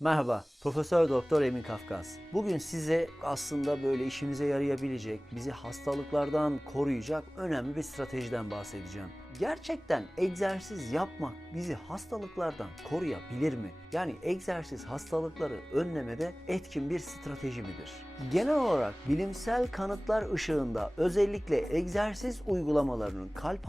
Merhaba, Profesör Doktor Emin Kafkas. Bugün size aslında böyle işimize yarayabilecek, bizi hastalıklardan koruyacak önemli bir stratejiden bahsedeceğim. Gerçekten egzersiz yapmak bizi hastalıklardan koruyabilir mi? Yani egzersiz hastalıkları önlemede etkin bir strateji midir? Genel olarak bilimsel kanıtlar ışığında özellikle egzersiz uygulamalarının kalp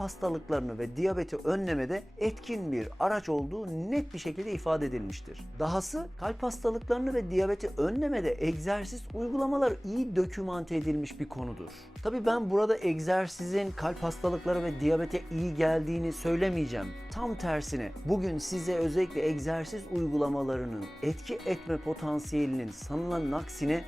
hastalıklarını ve diyabeti önlemede etkin bir araç olduğu net bir şekilde ifade edilmiştir. Dahası kalp hastalıklarını ve diyabeti önlemede egzersiz uygulamalar iyi dokümante edilmiş bir konudur. Tabii ben burada egzersizin kalp hastalıkları ve diyabete iyi geldiğini söylemeyeceğim. Tam tersine bugün size özellikle egzersiz uygulamalarının etki etme potansiyelinin sanılanın aksine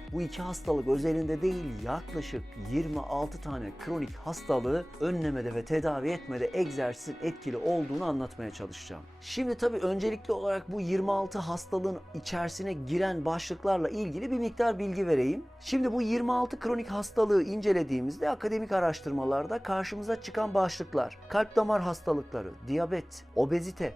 bu iki hastalık özelinde değil yaklaşık 26 tane kronik hastalığı önlemede ve tedavi etmede egzersizin etkili olduğunu anlatmaya çalışacağım. Şimdi tabii öncelikli olarak bu 26 hastalığın içerisine giren başlıklarla ilgili bir miktar bilgi vereyim. Şimdi bu 26 kronik hastalığı incelediğimizde akademik araştırmalarda karşımıza çıkan başlıklar kalp damar hastalıkları, diyabet, obezite,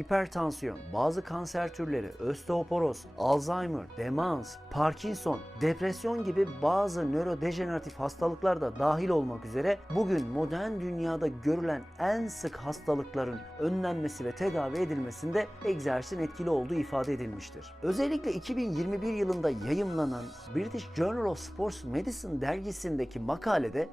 hipertansiyon, bazı kanser türleri, osteoporoz, Alzheimer, demans, Parkinson, depresyon gibi bazı nörodejeneratif hastalıklar da dahil olmak üzere bugün modern dünyada görülen en sık hastalıkların önlenmesi ve tedavi edilmesinde egzersizin etkili olduğu ifade edilmiştir. Özellikle 2021 yılında yayımlanan British Journal of Sports Medicine dergisindeki makalede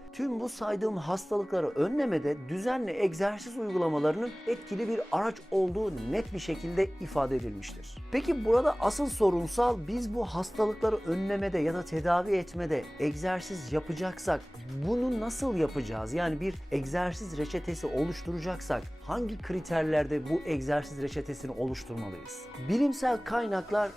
tüm bu saydığım hastalıkları önlemede düzenli egzersiz uygulamalarının etkili bir araç olduğu net bir şekilde ifade edilmiştir. Peki burada asıl sorunsal biz bu hastalıkları önlemede ya da tedavi etmede egzersiz yapacaksak bunu nasıl yapacağız? Yani bir egzersiz reçetesi oluşturacaksak hangi kriterlerde bu egzersiz reçetesini oluşturmalıyız? Bilimsel kaynaklar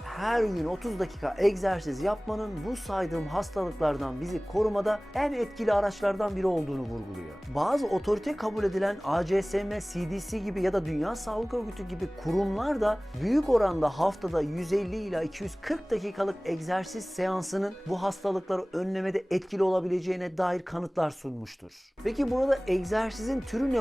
her gün 30 dakika egzersiz yapmanın bu saydığım hastalıklardan bizi korumada en etkili araçlardan biri olduğunu vurguluyor. Bazı otorite kabul edilen ACSM, CDC gibi ya da Dünya Sağlık Örgütü gibi kurumlar da büyük oranda haftada 150 ila 240 dakikalık egzersiz seansının bu hastalıkları önlemede etkili olabileceğine dair kanıtlar sunmuştur. Peki burada egzersizin türü ne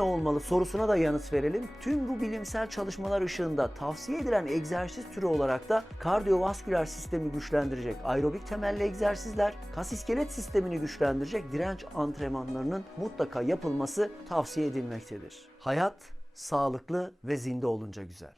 olmalı sorusuna da yanıt verelim. Tüm bu bilimsel çalışmalar ışığında tavsiye edilen egzersiz türü olarak da kardiyovasküler sistemi güçlendirecek aerobik temelli egzersizler, kas iskelet sistemini güçlendirecek direnç antrenmanlarının mutlaka yapılması tavsiye edilmektedir. Hayat sağlıklı ve zinde olunca güzel.